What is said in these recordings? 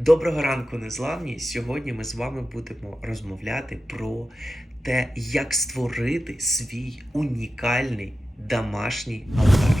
Доброго ранку, незламні! Сьогодні ми з вами будемо розмовляти про те, як створити свій унікальний домашній алтар.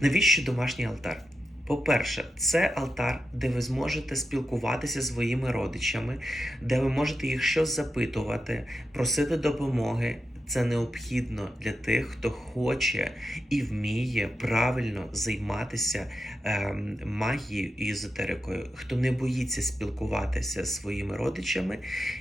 Навіщо домашній алтар? По-перше, це алтар, де ви зможете спілкуватися зі своїми родичами, де ви можете їх щось запитувати, просити допомоги. Це необхідно для тих, хто хоче і вміє правильно займатися ем, магією і езотерикою, хто не боїться спілкуватися зі своїми родичами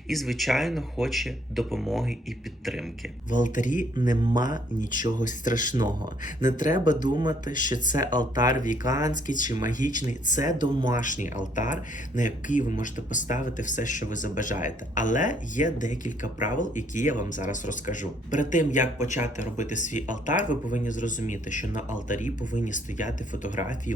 і, звичайно, хоче допомоги і підтримки. В алтарі нема нічого страшного. Не треба думати, що це алтар віканський чи магічний. Це домашній алтар, на який ви можете поставити все, що ви забажаєте. Але є декілька правил, які я вам зараз розкажу. Перед тим як почати робити свій алтар, ви повинні зрозуміти, що на алтарі повинні стояти фотографії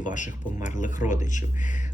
ваших померлих родичів,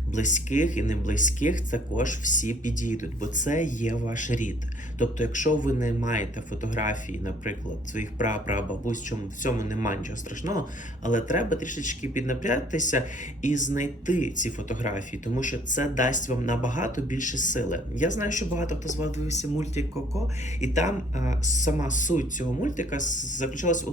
близьких і не близьких. Також всі підійдуть, бо це є ваш рід. Тобто, якщо ви не маєте фотографії, наприклад, своїх прапрабабусь, чому в цьому немає нічого страшного, але треба трішечки піднапрягтися і знайти ці фотографії, тому що це дасть вам набагато більше сили. Я знаю, що багато хто з вас дивився мультик Коко, і там е, сама суть цього мультика заключалась у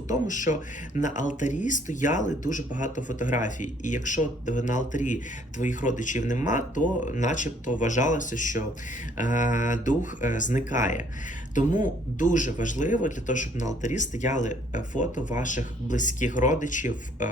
тому, що на алтарі стояли дуже багато фотографій. І якщо на алтарі твоїх родичів нема, то начебто вважалося, що е, дух е, зникає. Тому дуже важливо для того, щоб на алтарі стояли е, фото ваших близьких родичів, е,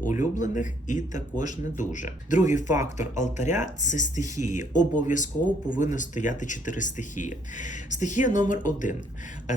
улюблених і також не дуже. Другий фактор алтаря це стихії. Обов'язково повинно стояти чотири стихії. Стихія номер один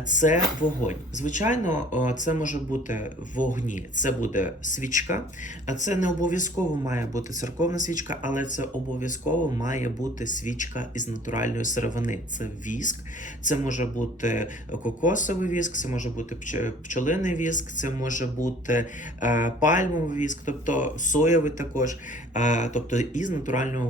це вогонь. Звичайно, е, це може бути вогні. Це буде свічка. А це не обов'язково має бути церковна свічка, але це обов'язково має бути свічка із натуральної сировини. Це віск, це може бути кокосовий віск, це може бути пч- пчолиний віск, це може бути е, пальмовий віск, тобто соєвий також, е, тобто із натурального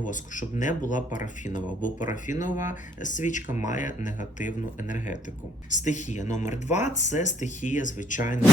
воску, щоб не була парафінова, бо парафінова свічка має негативну енергетику. Стихія номер два це стихія звичайно.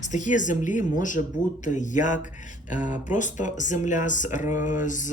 Стихія землі може бути як е, просто земля з, з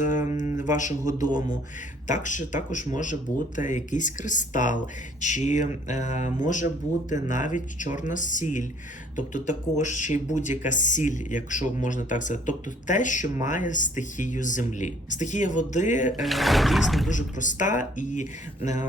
вашого дому, так що також може бути якийсь кристал, чи е, може бути навіть чорна сіль, тобто також чи будь-яка сіль, якщо можна так сказати, тобто те, що має стихію землі. Стихія води е, дійсно дуже проста, і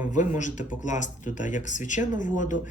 ви можете покласти туди як свячену воду,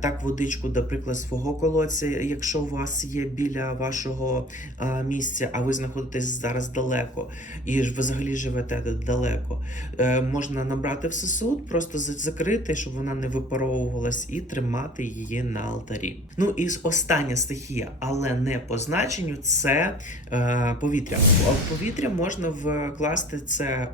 так водичку, наприклад, свого колодця, якщо у вас є біля вашого е, місця, а ви знаходитесь зараз далеко, і ж взагалі живете далеко. Е, можна набрати в сосуд, просто закрити, щоб вона не випаровувалась, і тримати її на алтарі. Ну і остання стихія, але не по значенню, це е, повітря. В повітря можна вкласти це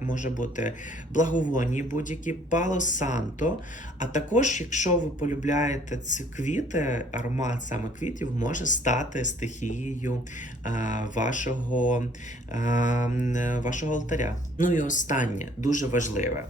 може бути благовонні будь-які пало санто. А також, якщо ви полюбляєте ці квіти, аромат саме квітів може стати стихією е, вашого, е, вашого алтаря. Ну і останнє, дуже важливе.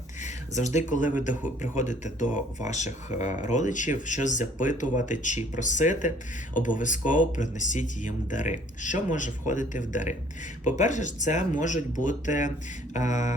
Завжди, коли ви приходите до ваших е, родичів, щось запитувати чи просити, обов'язково принесіть їм дари. Що може входити в дари? По-перше, це можуть бути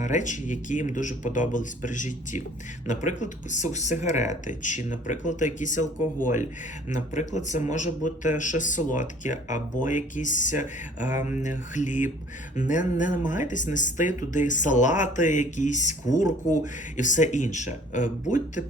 речі, які їм дуже подобались при житті. Наприклад, сигарети, чи, наприклад, якийсь алкоголь. Наприклад, це може бути щось солодке або якийсь ем, хліб. Не, не намагайтесь нести туди салати, якісь курку і все інше. Е, Будьте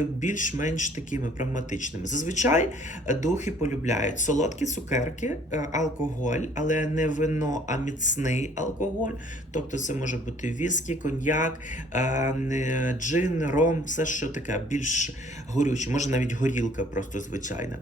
більш-менш такими прагматичними. Зазвичай е, духи полюбляють солодкі цукерки, е, алкоголь, але не вино, а міцний алкоголь. Тобто це може бути віскі, коньяк, е, джин, ром, все що таке більш горюче, може навіть горілка, просто звичайна.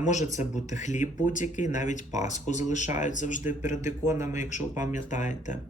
Може це бути хліб будь-який, навіть паску залишають завжди перед іконами, якщо пам'ятаєте.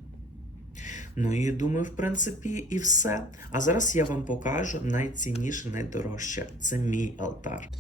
Ну і думаю, в принципі, і все. А зараз я вам покажу найцінніше, найдорожче. Це мій алтар.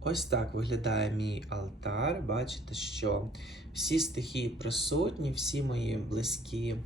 Ось так виглядає мій алтар. Бачите, що всі стихії присутні, всі мої близькі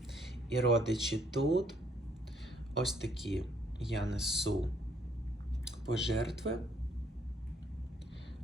і родичі тут. Ось такі я несу пожертви.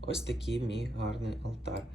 Ось такий мій гарний алтар.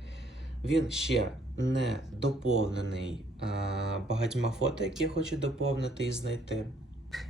Він ще не доповнений е, багатьма фото, які я хочу доповнити і знайти.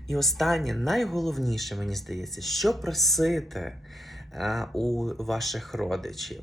І останнє, найголовніше, мені здається, що просити е, у ваших родичів.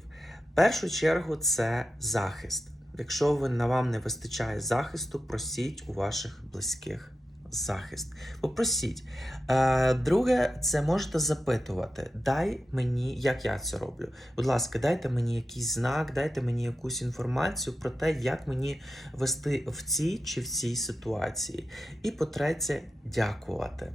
В першу чергу це захист. Якщо ви на вам не вистачає захисту, просіть у ваших близьких захист. Попросіть. Е, друге, це можете запитувати. Дай мені, як я це роблю. Будь ласка, дайте мені якийсь знак, дайте мені якусь інформацію про те, як мені вести в цій чи в цій ситуації. І по-третє, дякувати.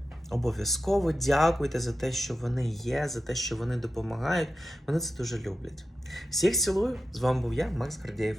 Обов'язково дякуйте за те, що вони є, за те, що вони допомагають. Вони це дуже люблять. Всіх цілую. З вами був я, Макс Гордєєв.